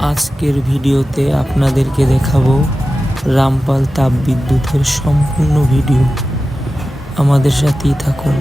আজকের ভিডিওতে আপনাদেরকে দেখাবো রামপাল তাপবিদ্যুতের সম্পূর্ণ ভিডিও। আমাদের সাথেই থাকুন।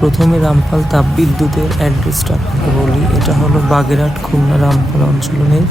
প্রথমে রামপাল তাপবিদ্যুতের অ্যাড্রেসটা আপনাকে বলি। এটা হলো বাগেরহাট খুলনা রামপাল অঞ্চলের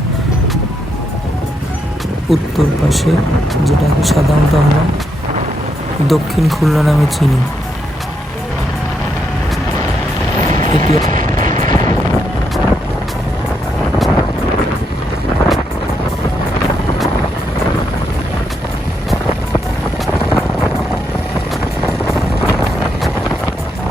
উত্তর পাশে, যেটাকে সাধারণত আমরা দক্ষিণ খুলনা নামে চিনি। এটি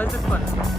Why is it fun.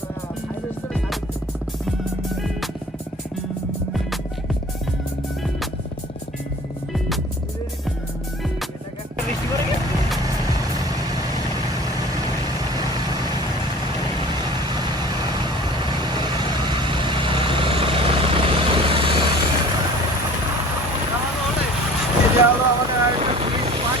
তো ভয়েস সেট পান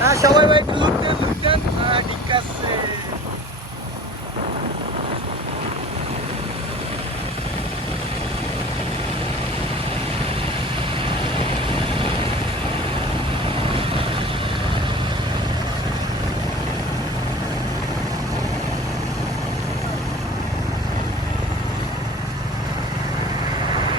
হ্যাঁ সবাই ভাই একটু লুক দেন লুক দেন।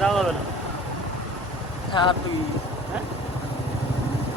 যাওয়া যাবে না আর তুই হ্যাঁ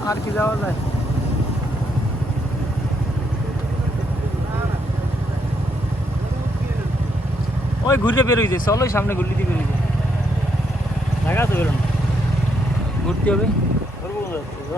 আর কি যাওয়া যায়? ওই ঘুরে বের হয়েছে চলো সামনে ঘুরলি দিয়ে বেরিয়ে জায়গা তো বেরোন। ঘুরতে হবে।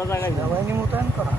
জায়গায়? বাহিনী করা।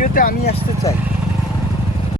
ভিডিওতে আমি আসতে চাই।